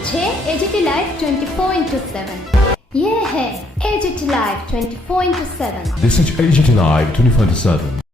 করছে AGT live twenty four into seven ইয়ে হ্যাঁ AGT live twenty four into seven This is AGT Live 24/7.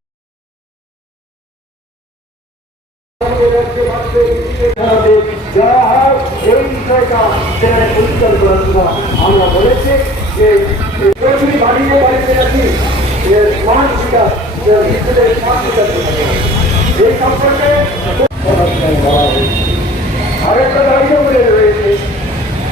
যারা হয় এই বিষয়টা সেখানে পরিষ্কার করার জন্য আমরা বলেছি যে প্রচুর বাড়িতে বাড়িতে আছি যে স্মার্ট মিটার বিদ্যুতের স্মার্ট মিটার এই সম্পর্কে বলা হয়েছে আরেকটা দাবিও বলে রয়েছে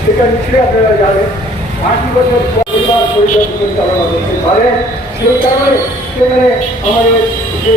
সেটা নিশ্চয়ই আপনারা জানেন। আশি বছর পরিবার পরিদর্শন চালানো করতে পারে। সেই কারণে সেখানে আমাদের যে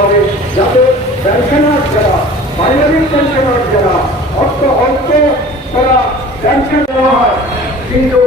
হবে। যাতে পেনশনার যারা পারিবারিক পেনশনার যারা, অর্থ অর্থ তারা পেনশন দেওয়া হয়। কিন্তু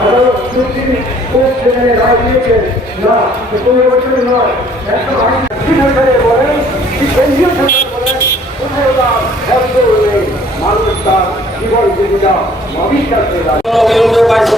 আদালত সুপ্রিম কোর্ট সেখানে রায় দিয়েছে না, পনেরো বছর নয়, একশো আশি মানুষ তার জীবন জীবিকা অবিশ্বাস হয়ে যায় অবিলম্বে বাইশ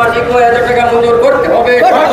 মাসিক নয় হাজার টাকা মঞ্জুর করতে হবে। প্রথম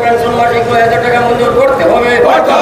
পেনশন মাসিক নয় হাজার টাকা মঞ্জুর করতে হবে। প্রথম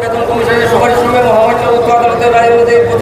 বেতন কমিশনের সুপারিশ সঙ্গে মহামান্য উচ্চ আদালতের রায় অনুযায়ী